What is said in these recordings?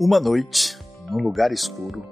Uma noite, num lugar escuro,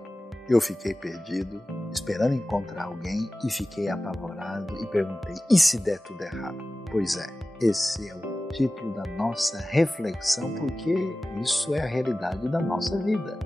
eu fiquei perdido, esperando encontrar alguém e fiquei apavorado e perguntei: e se der tudo errado? Pois é, esse é o título da nossa reflexão, porque isso é a realidade da nossa vida.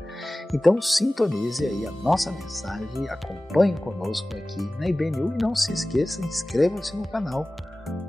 Então, sintonize aí a nossa mensagem, acompanhe conosco aqui na IBNU e não se esqueça, inscreva-se no canal,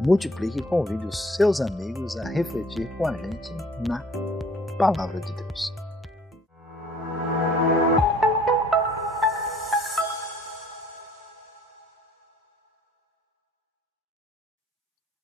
multiplique e convide os seus amigos a refletir com a gente na Palavra de Deus.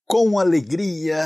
Com alegria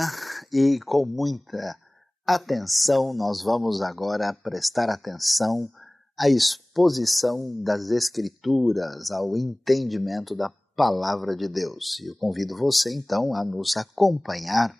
e com muita atenção, nós vamos agora prestar atenção à exposição das Escrituras, ao entendimento da Palavra de Deus. E eu convido você então a nos acompanhar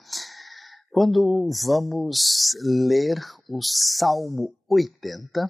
quando vamos ler o Salmo 80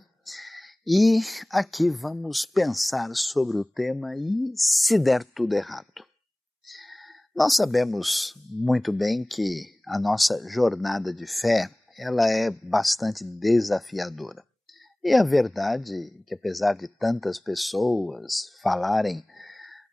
e aqui vamos pensar sobre o tema e se der tudo errado. Nós sabemos muito bem que a nossa jornada de fé ela é bastante desafiadora. E a verdade é que apesar de tantas pessoas falarem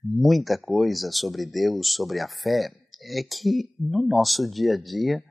muita coisa sobre Deus, sobre a fé, é que no nosso dia a dia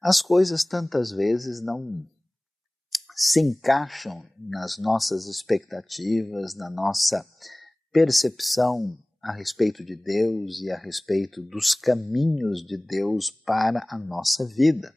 as coisas tantas vezes não se encaixam nas nossas expectativas, na nossa percepção a respeito de Deus e a respeito dos caminhos de Deus para a nossa vida.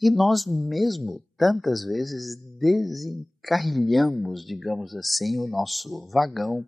E nós mesmo, tantas vezes, desencarrilhamos, digamos assim, o nosso vagão,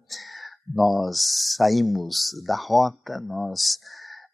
nós saímos da rota, nós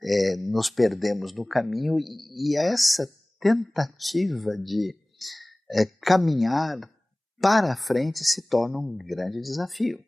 é, nos perdemos no caminho, e, e essa tentativa de é, caminhar para frente se torna um grande desafio.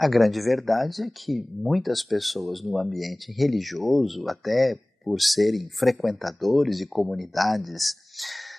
A grande verdade é que muitas pessoas no ambiente religioso, até por serem frequentadores de comunidades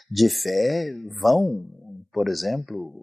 de fé, vão, por exemplo,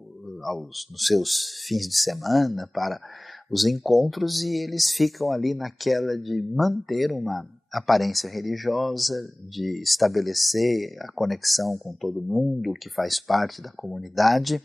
aos, nos seus fins de semana para os encontros e eles ficam ali naquela de manter uma aparência religiosa, de estabelecer a conexão com todo mundo que faz parte da comunidade.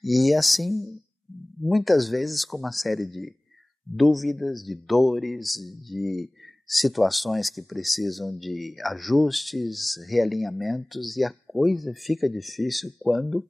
E assim muitas vezes com uma série de dúvidas, de dores, de situações que precisam de ajustes, realinhamentos e a coisa fica difícil quando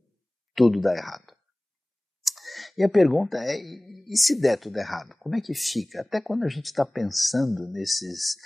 tudo dá errado. E a pergunta é: e se der tudo errado? Como é que fica? Até quando a gente está pensando nesses,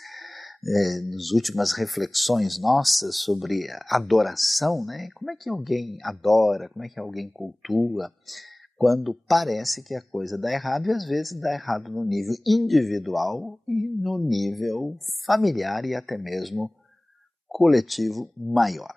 é, nas últimas reflexões nossas sobre adoração, né? Como é que alguém adora? Como é que alguém cultua? Quando parece que a coisa dá errado e às vezes dá errado no nível individual e no nível familiar e até mesmo coletivo maior.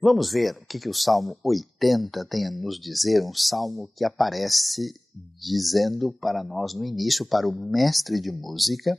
Vamos ver o que, que o Salmo 80 tem a nos dizer, um salmo que aparece dizendo para nós no início, para o mestre de música,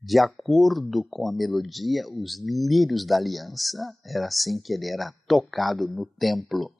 de acordo com a melodia, os lírios da aliança, era assim que ele era tocado no templo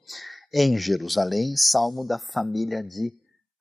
em Jerusalém, salmo da família de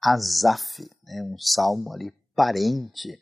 Asaf, né, um salmo ali parente,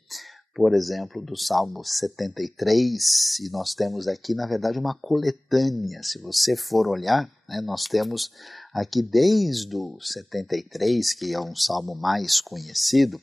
por exemplo, do Salmo 73, e nós temos aqui, na verdade, uma coletânea. Se você for olhar, né, nós temos aqui desde o 73, que é um salmo mais conhecido,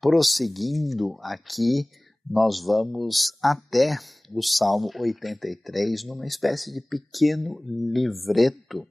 prosseguindo aqui, nós vamos até o Salmo 83, numa espécie de pequeno livreto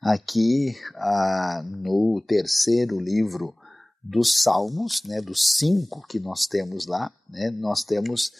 aqui ah, no terceiro livro dos Salmos, né, dos cinco que nós temos lá, né, nós temos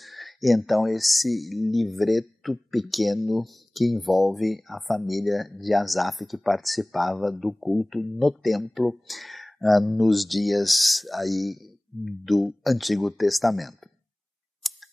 então esse livreto pequeno que envolve a família de Asaf que participava do culto no templo ah, nos dias aí do Antigo Testamento.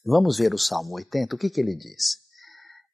Vamos ver o Salmo 80, o que, que ele diz?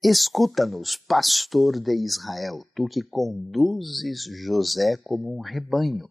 Escuta-nos, pastor de Israel, tu que conduzes José como um rebanho,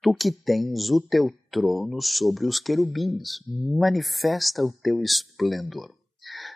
tu que tens o teu trono sobre os querubins, manifesta o teu esplendor.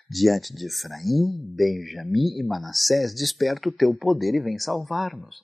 Diante de Efraim, Benjamim e Manassés, desperta o teu poder e vem salvar-nos.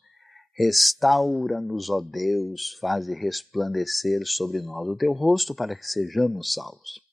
Restaura-nos, ó Deus, faze resplandecer sobre nós o teu rosto para que sejamos salvos.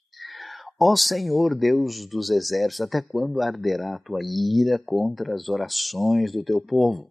Ó Senhor Deus dos exércitos, até quando arderá a tua ira contra as orações do teu povo?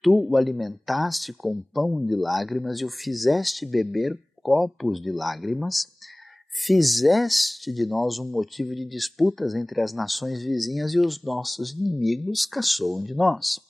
tu o alimentaste com pão de lágrimas e o fizeste beber copos de lágrimas, fizeste de nós um motivo de disputas entre as nações vizinhas e os nossos inimigos caçoam de nós.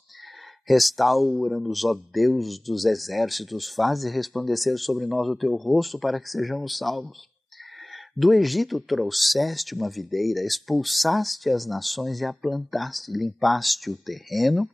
Restaura-nos, ó Deus dos exércitos, faze resplandecer sobre nós o teu rosto para que sejamos salvos. Do Egito trouxeste uma videira, expulsaste as nações e a plantaste, limpaste o terreno,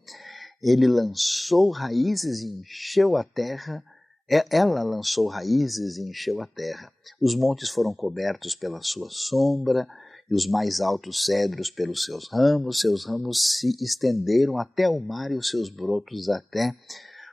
ele lançou raízes e encheu a terra, é, ela lançou raízes e encheu a terra. Os montes foram cobertos pela sua sombra, e os mais altos cedros pelos seus ramos, seus ramos se estenderam até o mar e os seus brotos até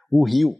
o rio.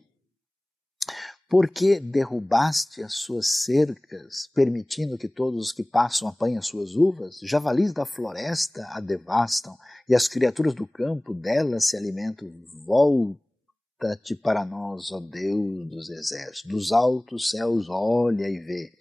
Porque derrubaste as suas cercas, permitindo que todos os que passam apanhem as suas uvas? Javalis da floresta a devastam, e as criaturas do campo delas se alimentam. Volta-te para nós, ó Deus dos exércitos, dos altos céus, olha e vê.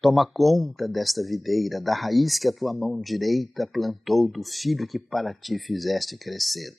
Toma conta desta videira, da raiz que a tua mão direita plantou, do filho que para ti fizeste crescer.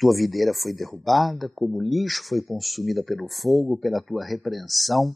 Tua videira foi derrubada, como lixo foi consumida pelo fogo, pela tua repreensão.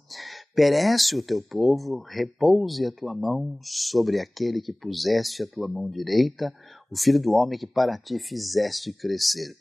Perece o teu povo, repouse a tua mão sobre aquele que puseste a tua mão direita, o filho do homem que para ti fizeste crescer.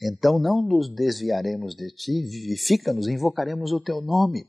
Então não nos desviaremos de ti, vivifica-nos, invocaremos o teu nome.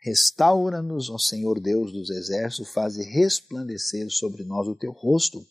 Restaura-nos, ó Senhor Deus dos exércitos, faze resplandecer sobre nós o teu rosto,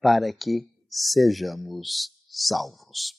para que sejamos salvos.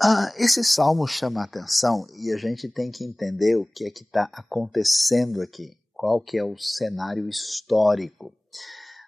Ah, esse salmo chama a atenção e a gente tem que entender o que é que está acontecendo aqui, qual que é o cenário histórico.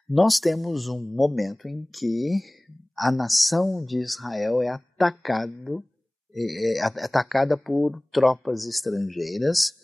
Nós temos um momento em que a nação de Israel é atacado é, é atacada por tropas estrangeiras,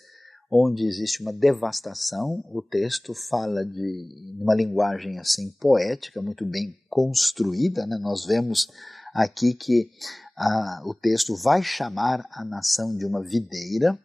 onde existe uma devastação. O texto fala de uma linguagem assim poética, muito bem construída. Né? Nós vemos aqui que o texto vai chamar a nação de uma videira.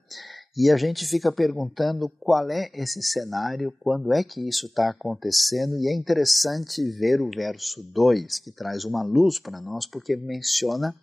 E a gente fica perguntando qual é esse cenário, quando é que isso está acontecendo, e é interessante ver o verso 2, que traz uma luz para nós, porque menciona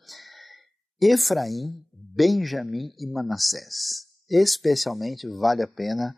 Efraim, Benjamim e Manassés. Especialmente vale a pena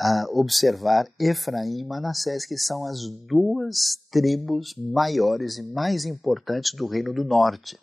uh, observar Efraim e Manassés, que são as duas tribos maiores e mais importantes do Reino do Norte.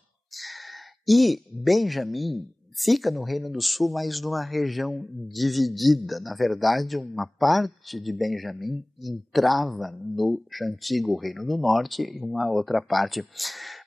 E Benjamim fica no Reino do Sul, mas numa região dividida. Na verdade, uma parte de Benjamim entrava no antigo Reino do Norte e uma outra parte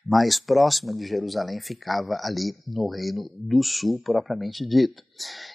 mais próxima de Jerusalém ficava ali no Reino do Sul, propriamente dito.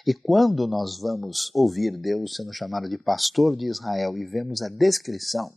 E quando nós vamos ouvir Deus sendo chamado de pastor de Israel e vemos a descrição,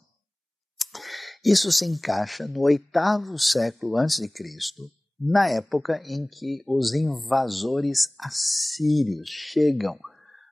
isso se encaixa no oitavo século antes de Cristo, na época em que os invasores assírios chegam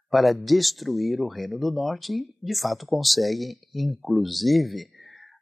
para destruir o Reino do Norte e, de fato, conseguem, inclusive,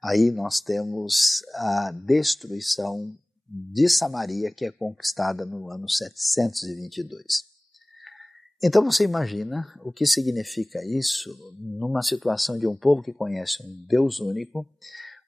Aí nós temos a destruição de Samaria, que é conquistada no ano 722. Então você imagina o que significa isso numa situação de um povo que conhece um Deus único,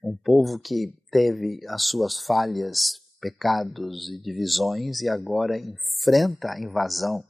um povo que teve as suas falhas, pecados e divisões e agora enfrenta a invasão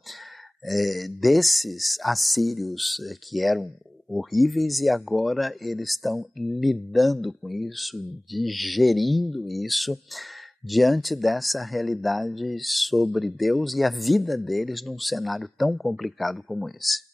é, desses assírios é, que eram horríveis e agora eles estão lidando com isso, digerindo isso diante dessa realidade sobre Deus e a vida deles num cenário tão complicado como esse.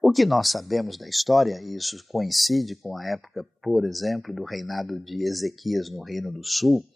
O que nós sabemos da história, e isso coincide com a época, por exemplo, do reinado de Ezequias no Reino do Sul,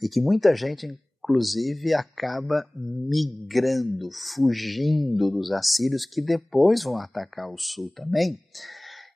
e que muita gente, inclusive, acaba migrando, fugindo dos assírios, que depois vão atacar o sul também.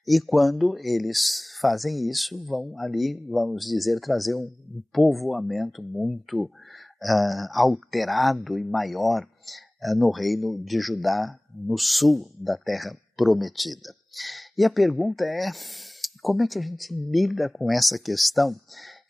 E quando eles fazem isso, vão ali, vamos dizer, trazer um, um povoamento muito uh, alterado e maior uh, no reino de Judá, no sul da terra prometida. E a pergunta é: como é que a gente lida com essa questão?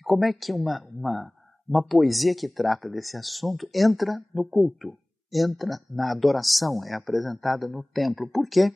Como é que uma, uma uma poesia que trata desse assunto entra no culto, entra na adoração, é apresentada no templo. Por quê?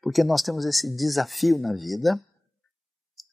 Porque nós temos esse desafio na vida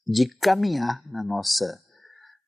de caminhar na nossa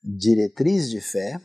diretriz de fé,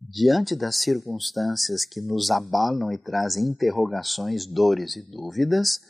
diante das circunstâncias que nos abalam e trazem interrogações, dores e dúvidas,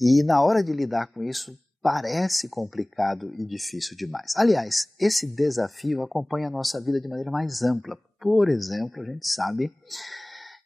e na hora de lidar com isso, parece complicado e difícil demais. Aliás, esse desafio acompanha a nossa vida de maneira mais ampla. Por exemplo, a gente sabe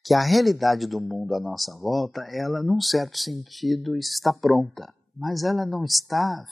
que a realidade do mundo à nossa volta, ela, num certo sentido, está pronta, mas ela não está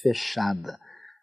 fechada,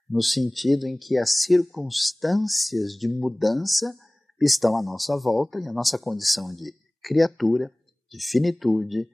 no sentido em que as circunstâncias de mudança estão à nossa volta e a nossa condição de criatura, de finitude,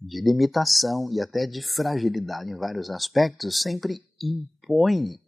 de limitação e até de fragilidade em vários aspectos sempre impõe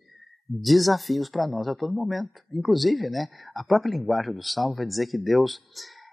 desafios para nós a todo momento. Inclusive, né, a própria linguagem do Salmo vai dizer que Deus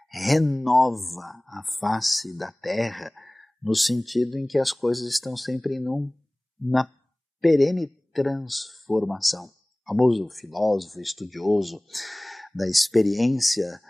renova a face da terra no sentido em que as coisas estão sempre num, na perene transformação. O famoso filósofo, estudioso da experiência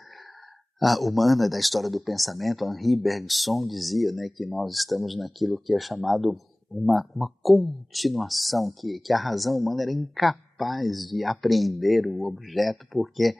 humana, da história do pensamento, Henri Bergson dizia né, que nós estamos naquilo que é chamado uma, uma continuação, que, que a razão humana era incapaz de apreender o objeto porque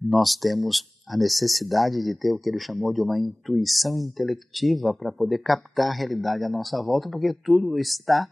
nós temos a necessidade de ter o que ele chamou de uma intuição intelectiva para poder captar a realidade à nossa volta, porque tudo está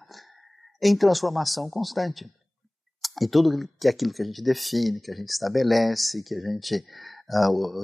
em transformação constante. E tudo que aquilo que a gente define, que a gente estabelece, que a gente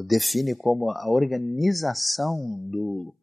define como a organização do,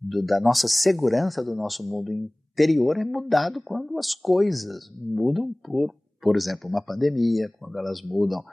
do, da nossa segurança do nosso mundo interior é mudado quando as coisas mudam por, por exemplo, uma pandemia, quando elas mudam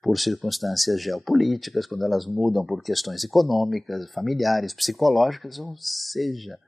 por circunstâncias geopolíticas, quando elas mudam por questões econômicas, familiares, psicológicas, ou seja,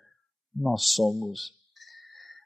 nós somos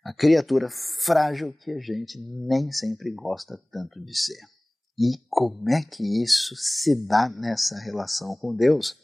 a criatura frágil que a gente nem sempre gosta tanto de ser. E como é que isso se dá nessa relação com Deus?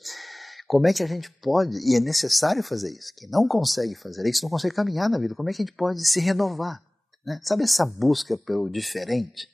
Como é que a gente pode, e é necessário fazer isso, quem não consegue fazer isso não consegue caminhar na vida, como é que a gente pode se renovar? Né? Sabe essa busca pelo diferente?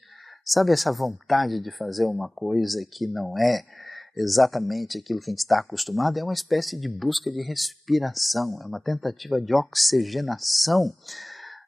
Sabe essa vontade de fazer uma coisa que não é exatamente aquilo que a gente está acostumado? É uma espécie de busca de respiração, é uma tentativa de oxigenação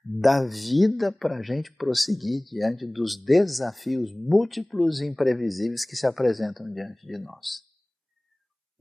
da vida para a gente prosseguir diante dos desafios múltiplos e imprevisíveis que se apresentam diante de nós.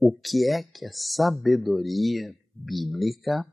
O que é que a sabedoria bíblica,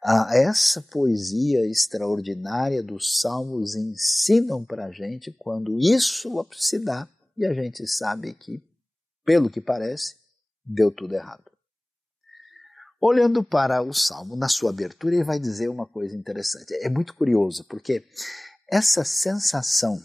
a essa poesia extraordinária dos salmos ensinam para a gente quando isso se dá e a gente sabe que, pelo que parece, deu tudo errado. Olhando para o Salmo, na sua abertura, ele vai dizer uma coisa interessante. É muito curioso, porque essa sensação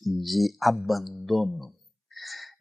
de abandono,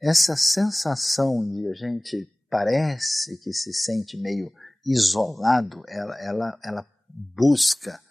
essa sensação de a gente parece que se sente meio isolado, ela, ela, ela busca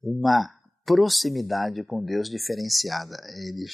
uma proximidade com Deus diferenciada. Ele,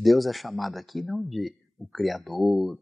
Deus é chamado aqui não de o Criador,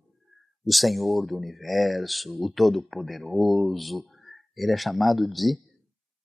o Senhor do universo, o Todo-Poderoso. Ele é chamado de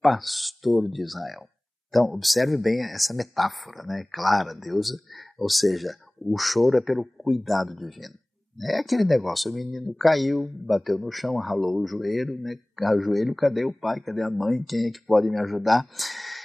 pastor de Israel. Então, observe bem essa metáfora, né? Clara, Deus, ou seja, o choro é pelo cuidado divino. É aquele negócio, o menino caiu, bateu no chão, ralou o joelho, né? O joelho, cadê o pai, cadê a mãe, quem é que pode me ajudar?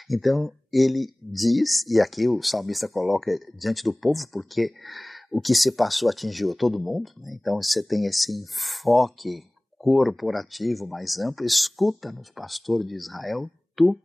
Então, ele diz, e aqui o salmista coloca diante do povo, porque o que se passou atingiu todo mundo, né? então você tem esse enfoque corporativo mais amplo. Escuta-nos, pastor de Israel, tu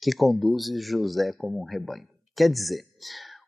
que conduzes José como um rebanho. Quer dizer,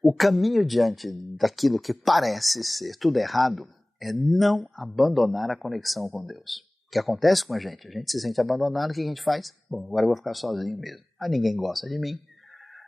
o caminho diante daquilo que parece ser tudo errado é não abandonar a conexão com Deus. O que acontece com a gente? A gente se sente abandonado, o que a gente faz? Bom, agora eu vou ficar sozinho mesmo. Ah, ninguém gosta de mim,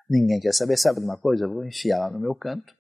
ninguém quer saber. Sabe de uma coisa? Eu vou enfiar lá no meu canto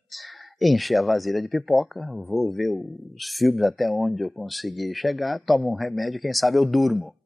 encher a vasilha de pipoca, vou ver os filmes até onde eu conseguir chegar, tomo um remédio, quem sabe eu durmo.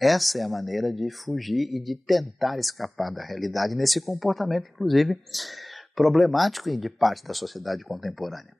Essa é a maneira de fugir e de tentar escapar da realidade nesse comportamento, inclusive problemático de parte da sociedade contemporânea.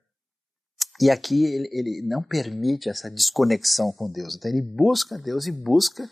E aqui ele, ele não permite essa desconexão com Deus. Então ele busca Deus e busca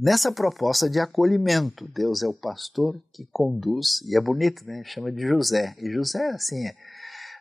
nessa proposta de acolhimento. Deus é o pastor que conduz, e é bonito, né? Chama de José. E José, assim, é,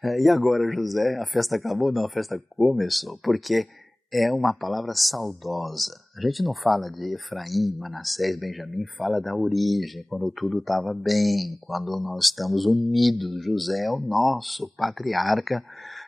e agora, José, a festa acabou? Não, a festa começou, porque é uma palavra saudosa. A gente não fala de Efraim, Manassés, Benjamim, fala da origem, quando tudo estava bem, quando nós estamos unidos. José é o nosso patriarca,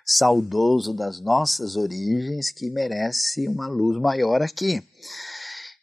saudoso das nossas origens que merece uma luz maior aqui.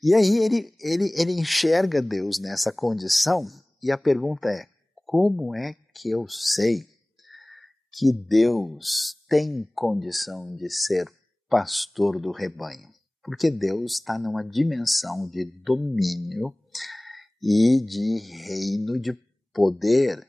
E aí ele, ele, ele enxerga Deus nessa condição e a pergunta é: como é que eu sei que Deus tem condição de ser pastor do rebanho? Porque Deus está numa dimensão de domínio e de reino de poder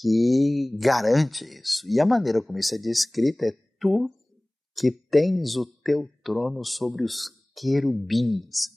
que garante isso. E a maneira como isso é descrito é tu que tens o teu trono sobre os querubins,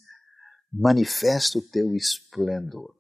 manifesta o teu esplendor.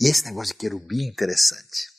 E esse negócio de querubim é interessante.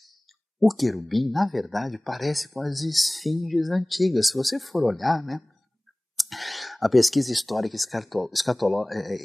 O querubim, na verdade, parece com as esfinges antigas. Se você for olhar, né, a pesquisa histórica é, é,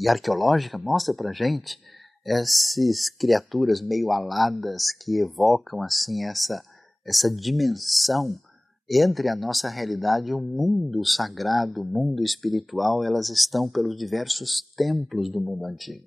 e arqueológica mostra para gente essas criaturas meio aladas que evocam assim essa essa dimensão entre a nossa realidade e o mundo sagrado, o mundo espiritual, elas estão pelos diversos templos do mundo antigo.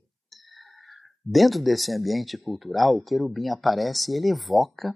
Dentro desse ambiente cultural, o querubim aparece e ele evoca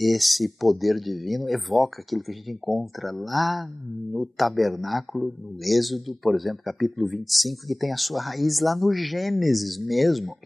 esse poder divino evoca aquilo que a gente encontra lá no tabernáculo, no Êxodo, por exemplo, capítulo 25, que tem a sua raiz lá no Gênesis mesmo,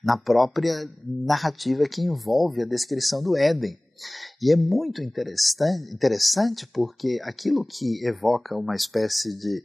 na própria narrativa que envolve a descrição do Éden. E é muito interessante, interessante porque aquilo que evoca uma espécie de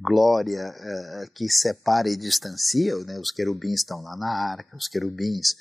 glória uh, que separa e distancia, né, os querubins estão lá na arca, os querubins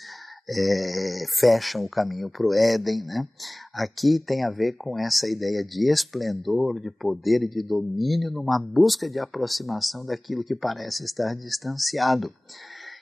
é, fecham o caminho para o Éden. Né? Aqui tem a ver com essa ideia de esplendor, de poder e de domínio, numa busca de aproximação daquilo que parece estar distanciado.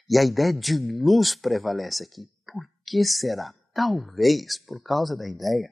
E a ideia de luz prevalece aqui. Por que será? Talvez por causa da ideia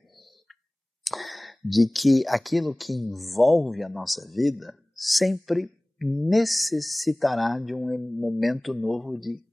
de que aquilo que envolve a nossa vida sempre necessitará de um momento novo de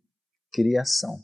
criação.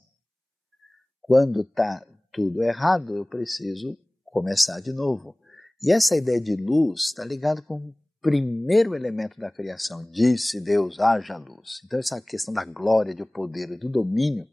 Quando está tudo errado, eu preciso começar de novo. E essa ideia de luz está ligada com o primeiro elemento da criação. Disse Deus, haja luz. Então, essa questão da glória, do poder e do domínio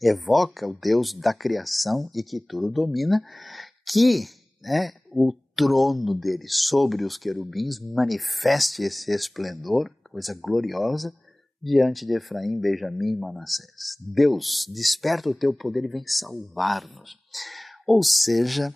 evoca o Deus da criação e que tudo domina, que né, o trono dele sobre os querubins manifeste esse esplendor, coisa gloriosa, diante de Efraim, Benjamim e Manassés. Deus, desperta o teu poder e vem salvar-nos. Ou seja,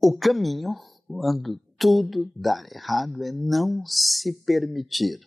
o caminho, quando tudo dar errado, é não se permitir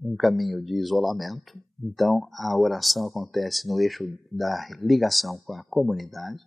um caminho de isolamento. Então, a oração acontece no eixo da ligação com a comunidade.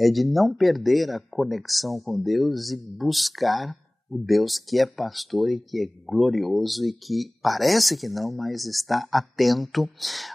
É de não perder a conexão com Deus e buscar o Deus que é pastor e que é glorioso e que parece que não, mas está atento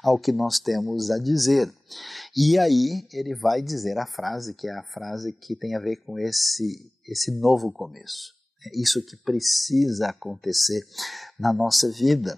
ao que nós temos a dizer. E aí ele vai dizer a frase, que é a frase que tem a ver com esse, esse novo começo. É isso que precisa acontecer na nossa vida,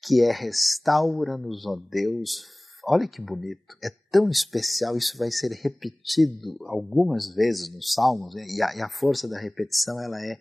que é restaura-nos, ó Deus. Olha que bonito, é tão especial, isso vai ser repetido algumas vezes nos Salmos, né? e, a, e a força da repetição ela é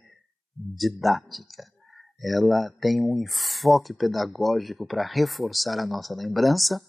didática. Ela tem um enfoque pedagógico para reforçar a nossa lembrança.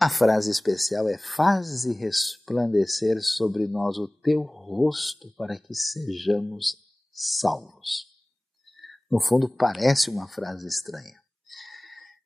A frase especial é: Faze resplandecer sobre nós o teu rosto para que sejamos salvos. No fundo, parece uma frase estranha.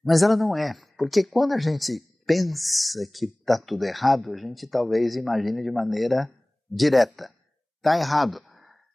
Mas ela não é, porque quando a gente pensa que está tudo errado, a gente talvez imagine de maneira direta. Está errado.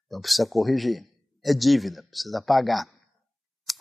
Então precisa corrigir. É dívida, precisa pagar.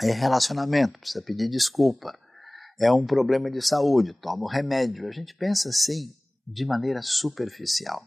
É relacionamento, precisa pedir desculpa. É um problema de saúde, toma o remédio. A gente pensa assim de maneira superficial.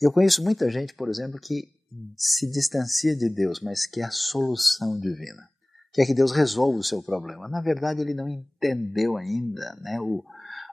Eu conheço muita gente, por exemplo, que se distancia de Deus, mas quer a solução divina. Quer que Deus resolva o seu problema. Na verdade, ele não entendeu ainda né, o,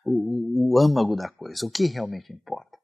o, o âmago da coisa, o que realmente importa.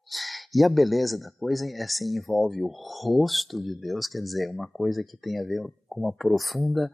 E a beleza da coisa é assim, envolve o rosto de Deus, quer dizer, uma coisa que tem a ver com uma profunda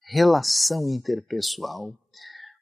relação interpessoal,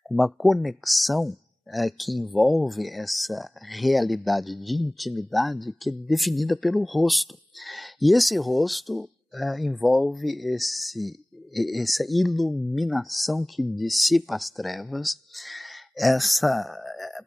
com uma conexão é, que envolve essa realidade de intimidade que é definida pelo rosto. E esse rosto é, envolve esse, essa iluminação que dissipa as trevas, essa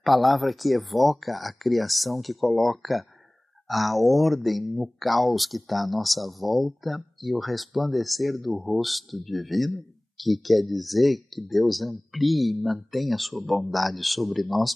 palavra que evoca a criação, que coloca a ordem no caos que está à nossa volta e o resplandecer do rosto divino, que quer dizer que Deus amplie e mantenha a sua bondade sobre nós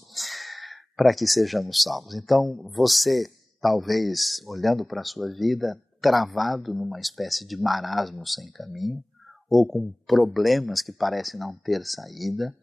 para que sejamos salvos. Então, você, talvez, olhando para a sua vida, travado numa espécie de marasmo sem caminho, ou com problemas que parecem não ter saída,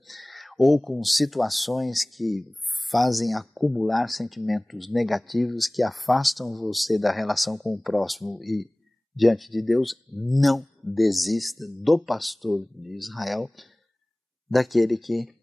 ou com situações que fazem acumular sentimentos negativos que afastam você da relação com o próximo e diante de Deus, não desista do pastor de Israel, daquele que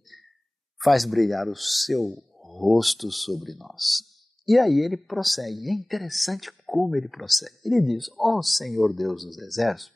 faz brilhar o seu rosto sobre nós. E aí ele prossegue. É interessante como ele prossegue. Ele diz: Ó oh, Senhor Deus dos exércitos,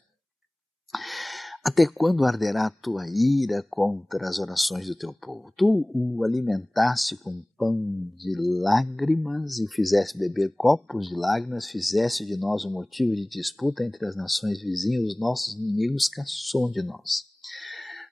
até quando arderá a tua ira contra as orações do teu povo? Tu o alimentaste com pão de lágrimas e fizeste beber copos de lágrimas, fizeste de nós um motivo de disputa entre as nações vizinhas, os nossos inimigos caçou de nós.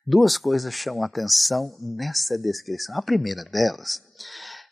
Duas coisas chamam a atenção nessa descrição. A primeira delas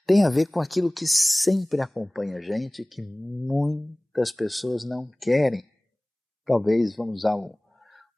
tem a ver com aquilo que sempre acompanha a gente, que muitas pessoas não querem. Talvez, vamos usar um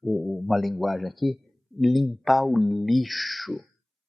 uma linguagem aqui, limpar o lixo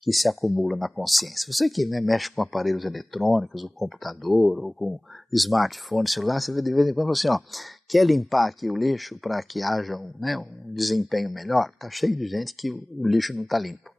que se acumula na consciência. Você que né, mexe com aparelhos eletrônicos, o computador, ou com smartphone, celular, você vê de vez em quando assim, ó, quer limpar aqui o lixo para que haja um, né, um desempenho melhor? Está cheio de gente que o, lixo não está limpo.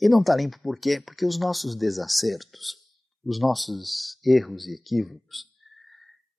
E não está limpo por quê? Porque os nossos desacertos, os nossos erros e equívocos,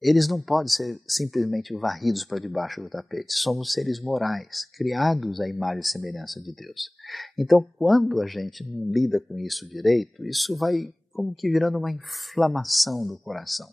eles não podem ser simplesmente varridos para debaixo do tapete. Somos seres morais, criados à imagem e semelhança de Deus. Então, quando a gente não lida com isso direito, isso vai como que virando uma inflamação do coração,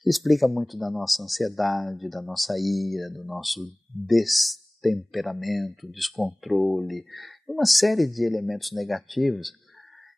que explica muito da nossa ansiedade, da nossa ira, do nosso destemperamento, descontrole, uma série de elementos negativos.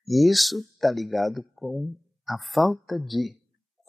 E isso está ligado com a falta de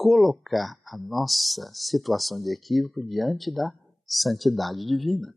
colocar a nossa situação de equívoco diante da santidade divina.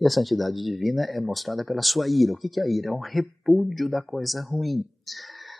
E a santidade divina é mostrada pela sua ira. O que é a ira? É um repúdio da coisa ruim,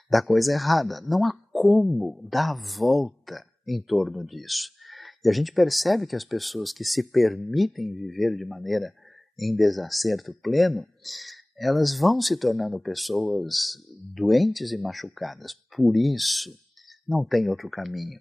da coisa errada. Não há como dar volta em torno disso. E a gente percebe que as pessoas que se permitem viver de maneira em desacerto pleno, elas vão se tornando pessoas doentes e machucadas. Por isso, não tem outro caminho.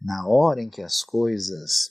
Na hora em que as coisas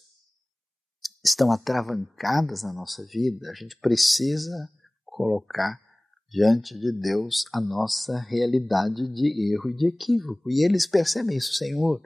estão atravancadas na nossa vida, a gente precisa colocar diante de Deus a nossa realidade de erro e de equívoco. E eles percebem isso, Senhor.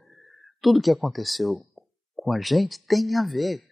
Tudo que aconteceu com a gente tem a ver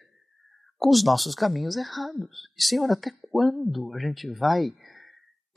com os nossos caminhos errados. E, Senhor, até quando a gente vai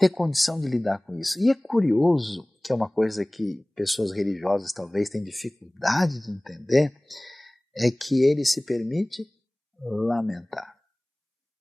ter condição de lidar com isso? E é curioso que é uma coisa que pessoas religiosas talvez têm dificuldade de entender, é que ele se permite lamentar.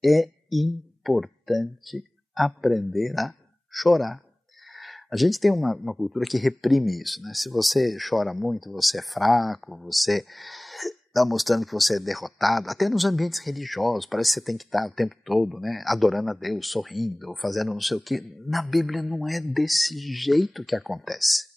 É importante aprender a chorar. A gente tem uma, uma cultura que reprime isso. Né? Se você chora muito, você é fraco, você está mostrando que você é derrotado, até nos ambientes religiosos, parece que você tem que estar o tempo todo né, adorando a Deus, sorrindo, fazendo não sei o quê. Na Bíblia não é desse jeito que acontece.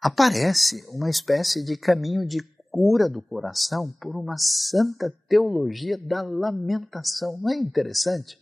Aparece uma espécie de caminho de cura do coração por uma santa teologia da lamentação. Não é interessante?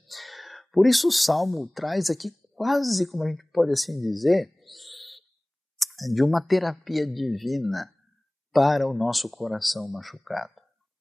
Por isso o Salmo traz aqui quase, como a gente pode assim dizer, de uma terapia divina para o nosso coração machucado.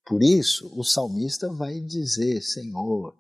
Por isso, o salmista vai dizer: Senhor.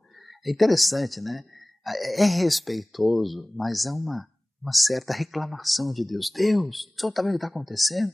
É interessante, né? É, é respeitoso, mas é uma, uma certa reclamação de Deus. Deus, o senhor está vendo o que está acontecendo?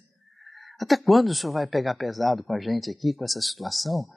Até quando o senhor vai pegar pesado com a gente aqui, com essa situação?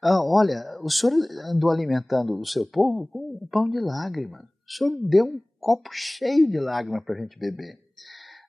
Ah, olha, o senhor andou alimentando o seu povo com um pão de lágrimas. O senhor deu um copo cheio de lágrimas para a gente beber.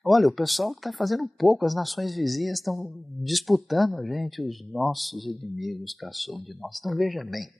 Olha, o pessoal está fazendo pouco, as nações vizinhas estão disputando a gente, os nossos inimigos caçam de nós. Então veja bem,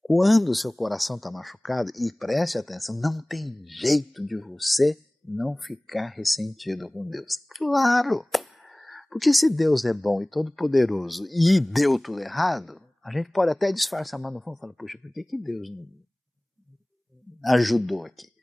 quando o seu coração está machucado, e preste atenção, não tem jeito de você não ficar ressentido com Deus. Claro! Porque se Deus é bom e todo-poderoso e deu tudo errado, a gente pode até disfarçar, mas no fundo fala, puxa, por que, que Deus não ajudou aqui?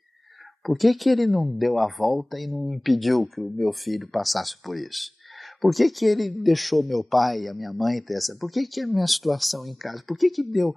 Por que, que ele não deu a volta e não impediu que o meu filho passasse por isso? Por que, que ele deixou meu pai e a minha mãe ter essa? Por que, que a minha situação em casa? Por que, que deu?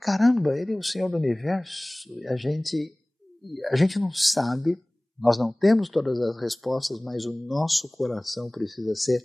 Caramba, ele é o Senhor do universo. A gente, a gente não sabe, nós não temos todas as respostas, mas o nosso coração precisa ser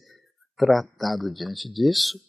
tratado diante disso.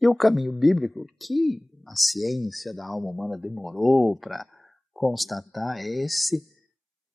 E o caminho bíblico, que a ciência da alma humana demorou para constatar, é esse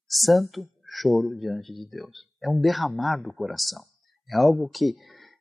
santo choro diante de Deus. É um derramar do coração. É algo que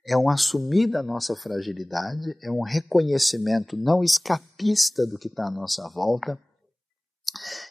é um assumir da nossa fragilidade, é um reconhecimento não escapista do que está à nossa volta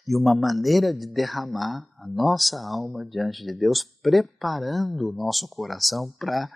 e uma maneira de derramar a nossa alma diante de Deus, preparando o nosso coração para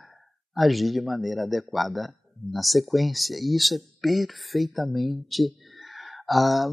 agir de maneira adequada na sequência. E isso é perfeitamente ah,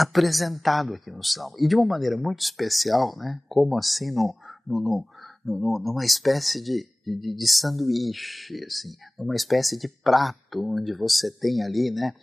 apresentado aqui no Salmo. E de uma maneira muito especial, né, como assim no, no, no, no numa espécie de, de, de, sanduíche, assim, numa espécie de prato onde você tem ali né,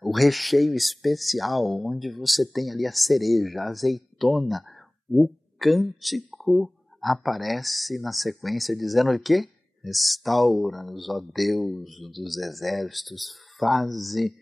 o recheio especial, onde você tem ali a cereja, a azeitona, o cântico aparece na sequência dizendo o quê? Restaura-nos, ó Deus dos exércitos, faze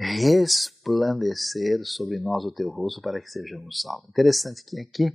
resplandecer sobre nós o teu rosto para que sejamos salvos. Interessante que aqui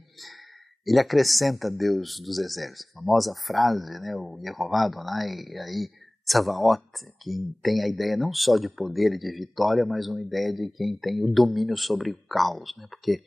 ele acrescenta Deus dos exércitos, a famosa frase, né, o Yehová Adonai, aí Tsavaot, que tem a ideia não só de poder e de vitória, mas uma ideia de quem tem o domínio sobre o caos, né, porque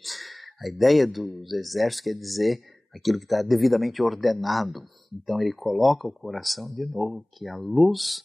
a ideia dos exércitos quer dizer aquilo que está devidamente ordenado. Então ele coloca o coração de novo que a luz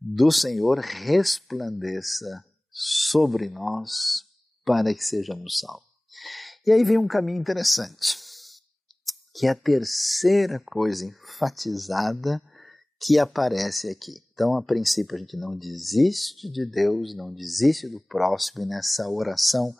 do Senhor resplandeça sobre nós para que sejamos salvos. E aí vem um caminho interessante, que é a terceira coisa enfatizada que aparece aqui. Então, a princípio, a gente não desiste de Deus, não desiste do próximo, e nessa oração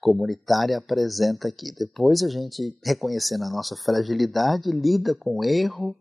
comunitária apresenta aqui. Depois a gente, reconhecendo a nossa fragilidade, lida com o erro,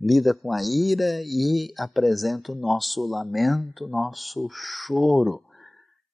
lida com a ira e apresenta o nosso lamento, nosso choro,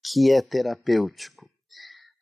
que é terapêutico.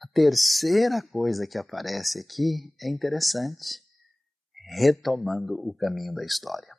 A terceira coisa que aparece aqui é interessante, retomando o caminho da história.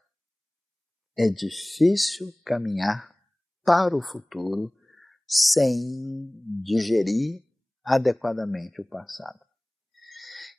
É difícil caminhar para o futuro sem digerir adequadamente o passado.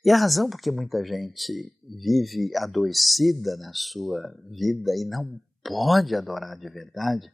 E a razão por que muita gente vive adoecida na sua vida e não pode adorar de verdade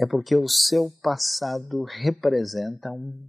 é porque o seu passado representa um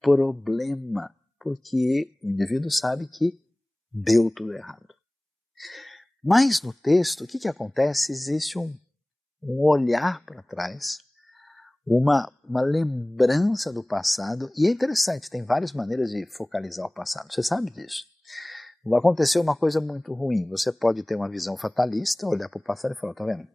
problema, porque o indivíduo sabe que deu tudo errado. Mas no texto, o que, que acontece? Existe um, um olhar para trás uma, uma lembrança do passado. E é interessante, tem várias maneiras de focalizar o passado. Você sabe disso. Aconteceu uma coisa muito ruim. Você pode ter uma visão fatalista, olhar para o passado e falar: tá vendo?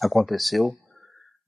Aconteceu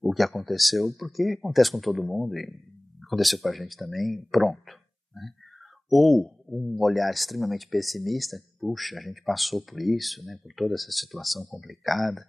o que aconteceu, porque acontece com todo mundo e aconteceu com a gente também, pronto. Né? Ou um olhar extremamente pessimista: puxa, a gente passou por isso, né, por toda essa situação complicada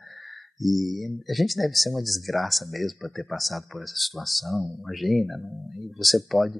e a gente deve ser uma desgraça mesmo para ter passado por essa situação, imagina. Não? E você pode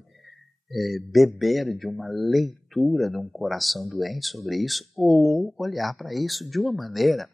é, beber de uma leitura de um coração doente sobre isso, ou olhar para isso de uma maneira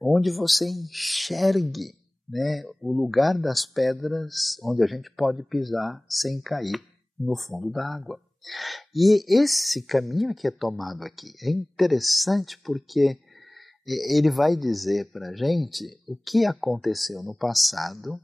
onde você enxergue né, o lugar das pedras onde a gente pode pisar sem cair no fundo da água. E esse caminho que é tomado aqui é interessante porque ele vai dizer para a gente o que aconteceu no passado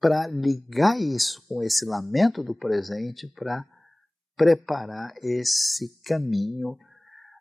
para ligar isso com esse lamento do presente para preparar esse caminho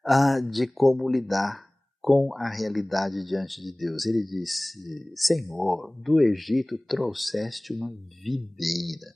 uh, de como lidar com a realidade diante de Deus. Ele disse: Senhor, do Egito trouxeste uma videira,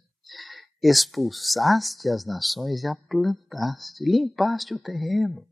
expulsaste as nações e a plantaste, limpaste o terreno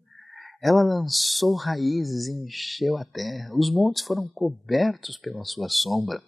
ela lançou raízes e encheu a terra. Os montes foram cobertos pela sua sombra.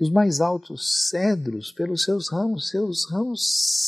Os mais altos cedros pelos seus ramos. Seus ramos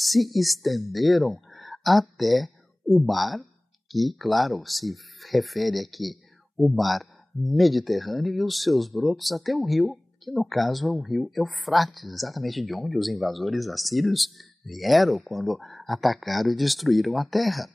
se estenderam até o mar, que, claro, se refere aqui o mar Mediterrâneo, e os seus brotos até o rio, que no caso é o rio Eufrates, exatamente de onde os invasores assírios vieram quando atacaram e destruíram a terra.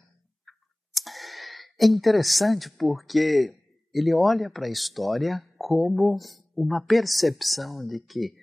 É interessante porque ele olha para a história como uma percepção de que,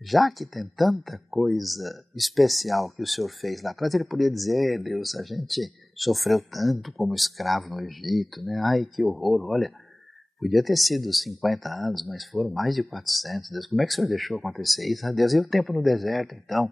já que tem tanta coisa especial que o Senhor fez lá atrás, ele poderia dizer: Deus, a gente sofreu tanto como escravo no Egito, né? Ai, que horror, olha. Podia ter sido 50 anos, mas foram mais de 400. Deus, como é que o Senhor deixou acontecer isso? Ah, Deus, e o tempo no deserto, então?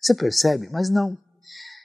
Você percebe? Mas não.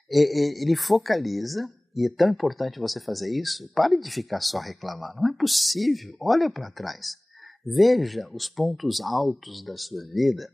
Ele focaliza, e é tão importante você fazer isso, pare de ficar só reclamando. Não é possível. Olha para trás. Veja os pontos altos da sua vida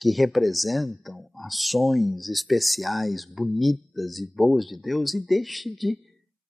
que representam ações especiais, bonitas e boas de Deus e deixe de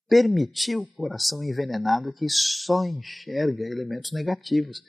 permitir o coração envenenado que só enxerga elementos negativos.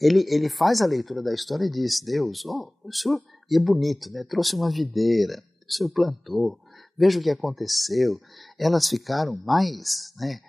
Ele, ele faz a leitura da história e diz: Deus, oh, o senhor, e é bonito, né? trouxe uma videira, o senhor plantou, veja o que aconteceu. Elas ficaram mais né,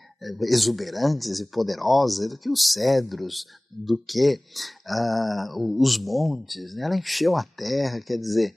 exuberantes e poderosas do que os cedros, do que uh, os montes. Né? Ela encheu a terra, quer dizer,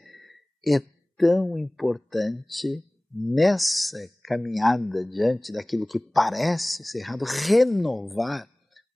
é tão importante nessa caminhada diante daquilo que parece ser errado, renovar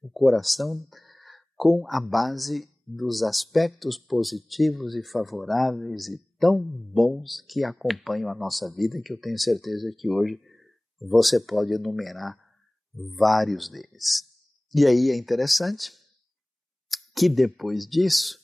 o coração com a base dos aspectos positivos e favoráveis e tão bons que acompanham a nossa vida, que eu tenho certeza que hoje você pode enumerar vários deles. E aí é interessante que depois disso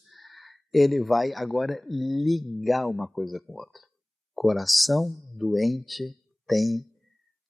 ele vai agora ligar uma coisa com outra coração doente tem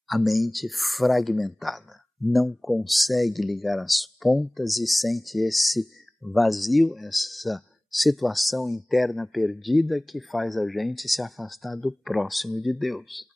a mente fragmentada, não consegue ligar as pontas e sente esse vazio, essa situação interna perdida que faz a gente se afastar do próximo de Deus.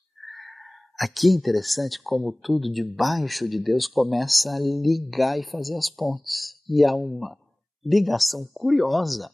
Aqui é interessante como tudo debaixo de Deus começa a ligar e fazer as pontes. E há uma ligação curiosa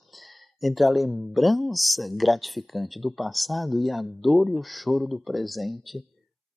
entre a lembrança gratificante do passado e a dor e o choro do presente,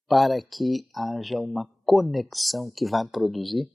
para que haja uma conexão que vai produzir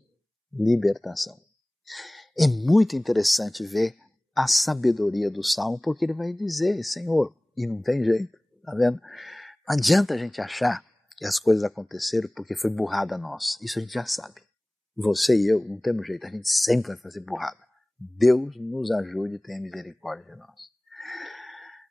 libertação. É muito interessante ver a sabedoria do salmo, porque ele vai dizer: Senhor, e não tem jeito, tá vendo? Não adianta a gente achar que as coisas aconteceram porque foi burrada nossa. Isso a gente já sabe. Você e eu não temos jeito, a gente sempre vai fazer burrada. Deus nos ajude e tenha misericórdia de nós.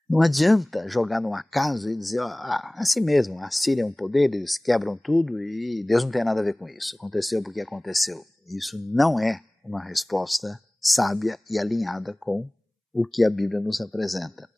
Não adianta jogar no acaso e dizer, ah, assim mesmo, a Síria é um poder, eles quebram tudo e Deus não tem nada a ver com isso. Aconteceu porque aconteceu. Isso não é uma resposta sábia e alinhada com o que a Bíblia nos apresenta.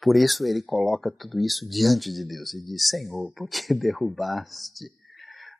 Por isso ele coloca tudo isso diante de Deus e diz: Senhor, por que derrubaste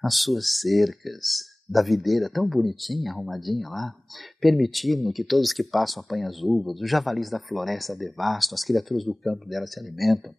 as suas cercas? da videira tão bonitinha, arrumadinha lá, permitindo que todos que passam apanhem as uvas, os javalis da floresta devastam, as criaturas do campo dela se alimentam.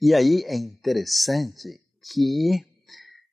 E aí é interessante que,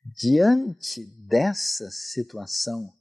diante dessa situação,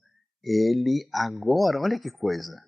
ele agora, olha que coisa,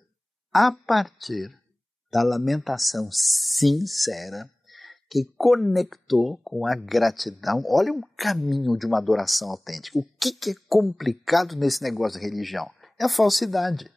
a partir da lamentação sincera, que conectou com a gratidão. Olha um caminho de uma adoração autêntica. O que, que é complicado nesse negócio de religião? É a falsidade.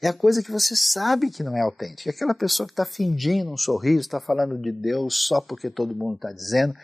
É a coisa que você sabe que não é autêntica. Aquela pessoa que está fingindo um sorriso, está falando de Deus só porque todo mundo está dizendo.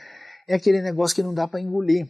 É aquele negócio que não dá para engolir.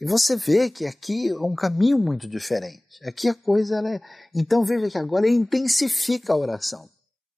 E você vê que aqui é um caminho muito diferente. Aqui a coisa ela é. Então veja que agora intensifica a oração.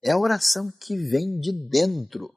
É a oração que vem de dentro.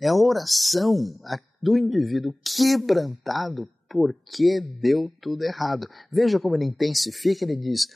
É a oração do indivíduo quebrantado porque deu tudo errado. Veja como ele intensifica, ele diz: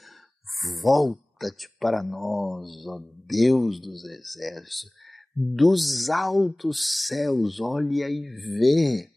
Volta-te para nós, ó Deus dos exércitos, dos altos céus, olha e vê.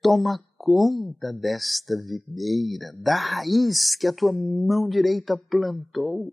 Toma conta desta videira, da raiz que a tua mão direita plantou,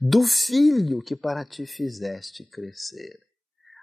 do filho que para ti fizeste crescer.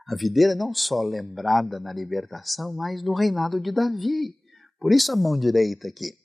A videira não só lembrada na libertação, mas no reinado de Davi. Por isso a mão direita aqui,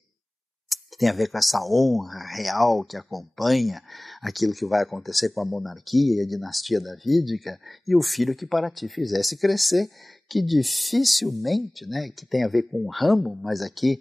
que tem a ver com essa honra real que acompanha aquilo que vai acontecer com a monarquia e a dinastia davídica, e o filho que para ti fizesse crescer, que dificilmente, né, que tem a ver com o ramo, mas aqui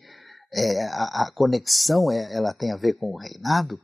é, a, a, conexão é, ela tem a ver com o reinado,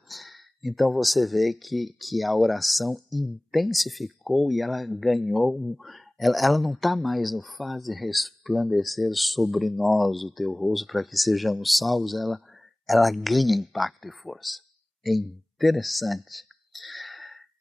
então você vê que, que a oração intensificou e ela ganhou um, ela, ela não está mais no fase resplandecer sobre nós o teu rosto para que sejamos salvos, ela, ela ganha impacto e força. é interessante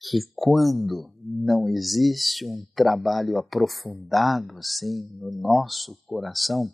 que quando não existe um trabalho aprofundado assim no nosso coração,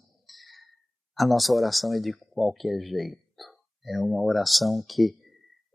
a nossa oração é de qualquer jeito. É uma oração que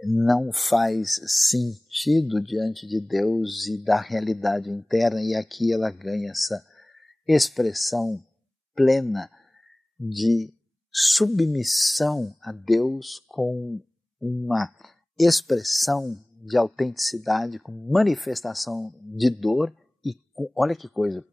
não faz sentido diante de Deus e da realidade interna, e aqui ela ganha essa expressão plena de submissão a Deus com uma expressão de autenticidade, com manifestação de dor e com, olha que coisa,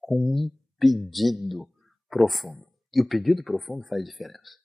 com um pedido profundo. E o pedido profundo faz diferença.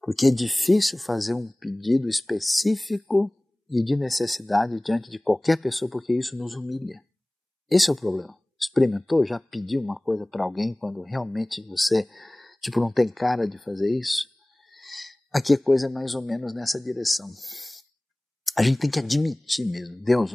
Porque é difícil fazer um pedido específico e de necessidade diante de qualquer pessoa, porque isso nos humilha. Esse é o problema. Experimentou? Já pediu uma coisa para alguém quando realmente você, tipo, não tem cara de fazer isso? Aqui a coisa é mais ou menos nessa direção. A gente tem que admitir mesmo, Deus,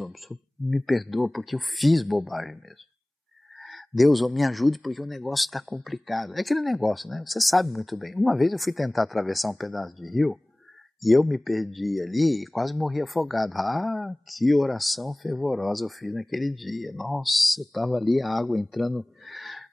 me perdoa porque eu fiz bobagem mesmo. Deus, me ajude porque o negócio está complicado. É aquele negócio, né? Você sabe muito bem. Uma vez eu fui tentar atravessar um pedaço de rio e eu me perdi ali e quase morri afogado. Ah, que oração fervorosa eu fiz naquele dia. Nossa, eu estava ali, a água entrando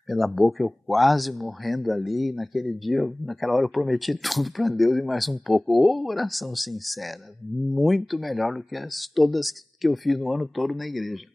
pela boca, eu quase morrendo ali. Naquele dia, naquela hora eu prometi tudo para Deus e mais um pouco. Ô, oração sincera, muito melhor do que as todas que eu fiz no ano todo na igreja.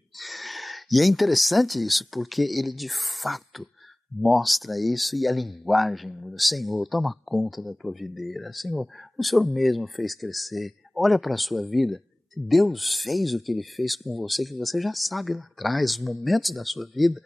E é interessante isso, porque ele de fato mostra isso e a linguagem muda. Senhor, toma conta da tua videira. Senhor, o Senhor mesmo fez crescer. Olha para a sua vida. Deus fez o que ele fez com você, que você já sabe lá atrás, os momentos da sua vida.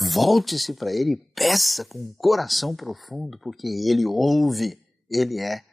Volte-se para ele e peça com um coração profundo, porque ele ouve, ele é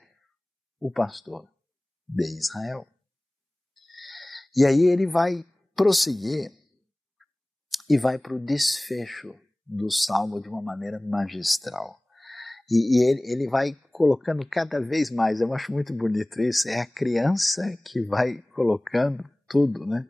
o pastor de Israel. E aí ele vai prosseguir e vai para o desfecho do salmo de uma maneira magistral. E, e ele, ele, vai colocando cada vez mais, eu acho muito bonito isso, é a criança que vai colocando tudo né,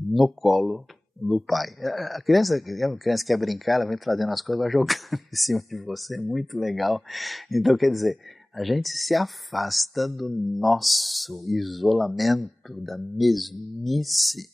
no colo do pai. A criança, a criança quer brincar, ela vem trazendo as coisas, vai jogando em cima de você, muito legal. Então, quer dizer, a gente se afasta do nosso isolamento, da mesmice,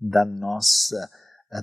da nossa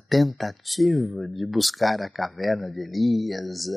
tentativa de buscar a caverna de Elias,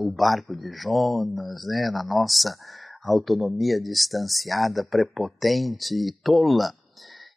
o barco de Jonas, né, na nossa autonomia distanciada, prepotente e tola,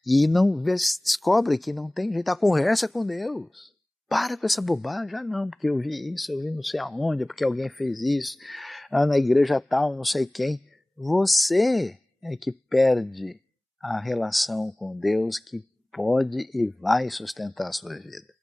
e não descobre que não tem jeito, a conversa com Deus. Para com essa bobagem, já ah, não, porque eu vi isso, eu vi não sei aonde, porque alguém fez isso, ah, na igreja tal, não sei quem. Você é que perde a relação com Deus, que pode e vai sustentar a sua vida.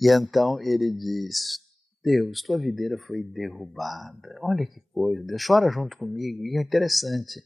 E então ele diz: Deus, tua videira foi derrubada. Olha que coisa, Deus chora junto comigo. E é interessante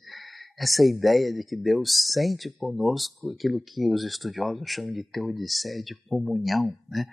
essa ideia de que Deus sente conosco aquilo que os estudiosos chamam de teodiceia, de comunhão, né?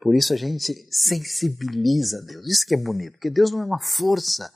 Por isso a gente sensibiliza Deus. Isso que é bonito, porque Deus não é uma força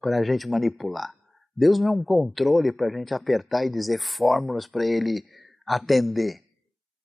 para a gente manipular. Deus não é um controle para a gente apertar e dizer fórmulas para ele atender.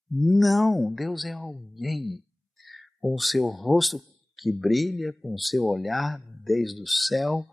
Não, Deus é alguém com o seu rosto que brilha, com o seu olhar desde o céu,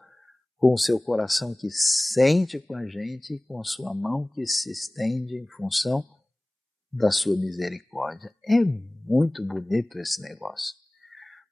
com o seu coração que sente com a gente e com a sua mão que se estende em função da sua misericórdia. É muito bonito esse negócio.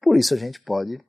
Por isso a gente pode,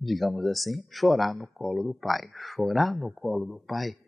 digamos assim, chorar no colo do Pai. Chorar no colo do Pai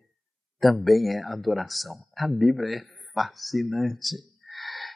também é adoração. A Bíblia é fascinante.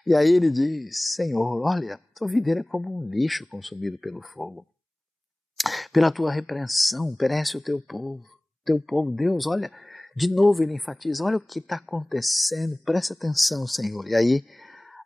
E aí ele diz: Senhor, olha, tua videira é como um lixo consumido pelo fogo. Pela tua repreensão, perece o teu povo. Teu povo, Deus, olha, de novo ele enfatiza: olha o que está acontecendo, presta atenção, Senhor. E aí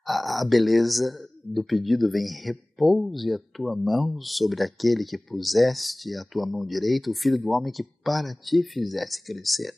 a, a beleza do pedido vem: repouse a tua mão sobre aquele que puseste a tua mão direita, o filho do homem que para ti fizesse crescer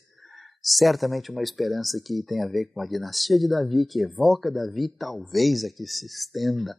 certamente uma esperança que tem a ver com a dinastia de Davi, que evoca Davi, talvez a que se estenda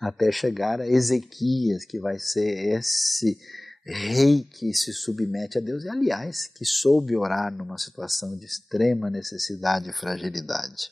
até chegar a Ezequias, que vai ser esse rei que se submete a Deus e, aliás, que soube orar numa situação de extrema necessidade e fragilidade.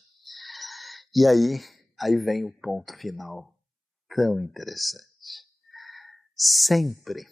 E aí, aí vem o ponto final tão interessante. Sempre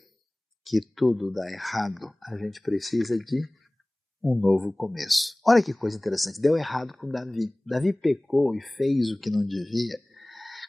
que tudo dá errado, a gente precisa de um novo começo. Olha que coisa interessante, deu errado com Davi. Davi pecou e fez o que não devia.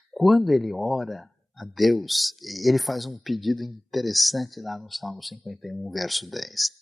Quando ele ora a Deus, ele faz um pedido interessante lá no Salmo 51, verso 10.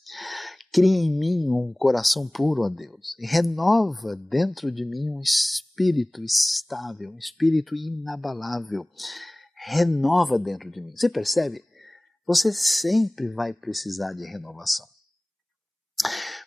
Cria em mim um coração puro, ó Deus, e renova dentro de mim um espírito estável, um espírito inabalável. Renova dentro de mim. Você percebe? Você sempre vai precisar de renovação.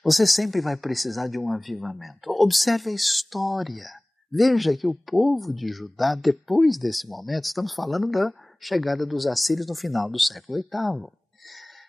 Você sempre vai precisar de um avivamento. Observe a história. Veja que o povo de Judá, depois desse momento, estamos falando da chegada dos assírios no final do século VIII.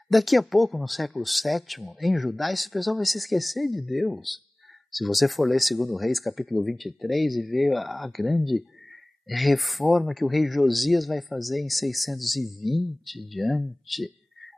Daqui a pouco, no século VII, em Judá, esse pessoal vai se esquecer de Deus. Se você for ler 2 Reis, capítulo 23, e ver a, grande reforma que o rei Josias vai fazer em 620, diante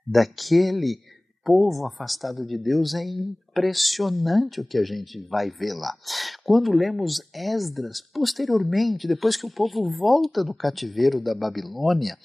daquele povo afastado de Deus, é impressionante o que a gente vai ver lá. Quando lemos Esdras, posteriormente, depois que o povo volta do cativeiro da Babilônia,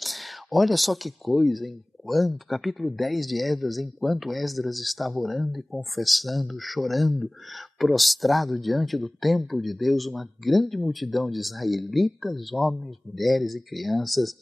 olha só que coisa, enquanto, capítulo 10 de Esdras, enquanto Esdras estava orando e confessando, chorando, prostrado diante do templo de Deus, uma grande multidão de israelitas, homens, mulheres e crianças,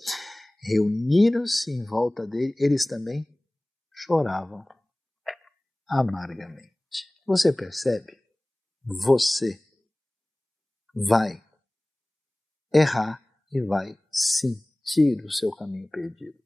reuniram-se em volta dele, eles também choravam amargamente. Você percebe? Você vai errar e vai sentir o seu caminho perdido.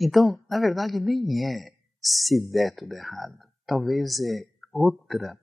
Então, na verdade, nem é se der tudo errado. Talvez é outra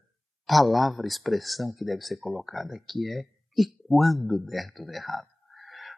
palavra, expressão que deve ser colocada, que é e quando der tudo errado.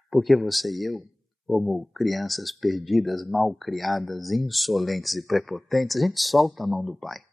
Porque você e eu como crianças perdidas, mal criadas, insolentes e prepotentes, a gente solta a mão do pai.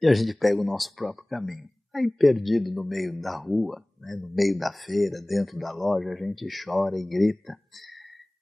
E a gente pega o nosso próprio caminho. Aí, perdido no meio da rua, né, no meio da feira, dentro da loja, a gente chora e grita.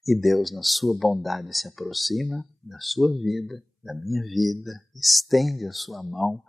E Deus, na sua bondade, se aproxima da sua vida, da minha vida, estende a sua mão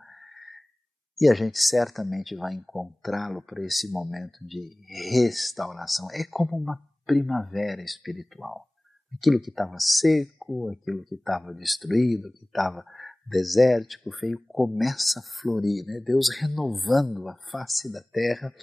e a gente certamente vai encontrá-lo para esse momento de restauração. É como uma primavera espiritual. Aquilo que estava seco, aquilo que estava destruído, que estava desértico, feio, começa a florir. Né? Deus renovando a face da terra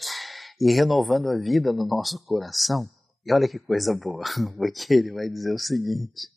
e renovando a vida no nosso coração. E olha que coisa boa, porque ele vai dizer o seguinte: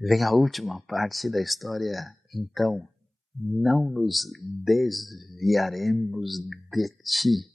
vem a última parte da história, então, não nos desviaremos de ti,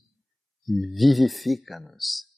vivifica-nos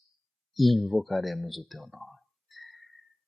e invocaremos o teu nome.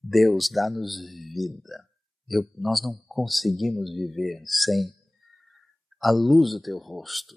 Deus, dá-nos vida. Eu, nós não conseguimos viver sem a luz do teu rosto,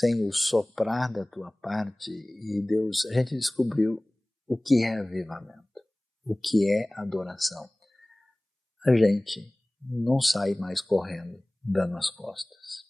sem o soprar da tua parte. E Deus, a gente descobriu o que é avivamento, o que é adoração. A gente não sai mais correndo, dando as costas.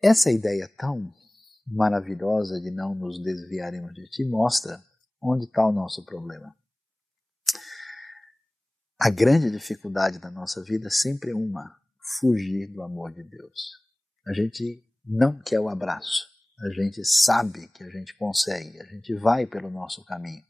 Essa ideia tão maravilhosa de não nos desviaremos de ti mostra Onde está o nosso problema? A grande dificuldade da nossa vida sempre é uma: fugir do amor de Deus. A gente não quer o abraço, a gente sabe que a gente consegue, a gente vai pelo nosso caminho.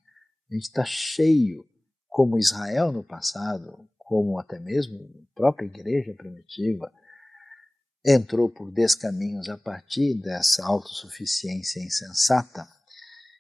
A gente está cheio, como Israel no passado, como até mesmo a própria igreja primitiva, entrou por descaminhos a partir dessa autossuficiência insensata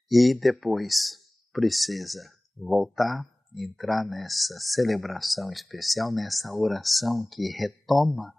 e depois precisa voltar, entrar nessa celebração especial, nessa oração que retoma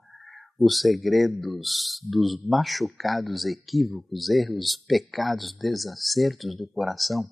os segredos dos machucados equívocos, erros, pecados, desacertos do coração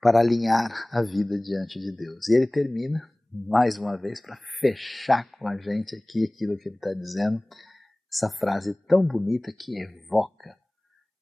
para alinhar a vida diante de Deus. E ele termina, mais uma vez, para fechar com a gente aqui aquilo que ele está dizendo, essa frase tão bonita que evoca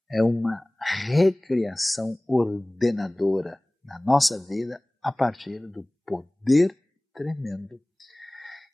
é uma recriação ordenadora na nossa vida a partir do poder tremendo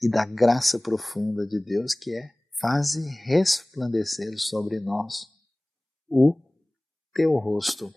e da graça profunda de Deus que é faze resplandecer sobre nós o teu rosto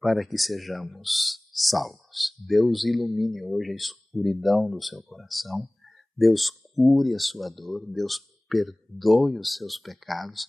para que sejamos salvos. Deus ilumine hoje a escuridão do seu coração, Deus cure a sua dor, Deus perdoe os seus pecados,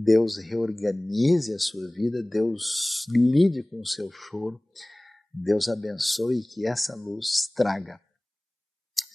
Deus reorganize a sua vida, Deus lide com o seu choro, Deus abençoe que essa luz traga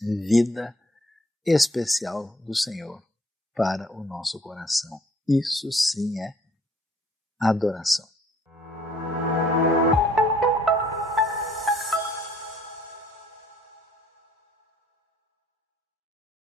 vida especial do Senhor para o nosso coração. Isso sim é adoração.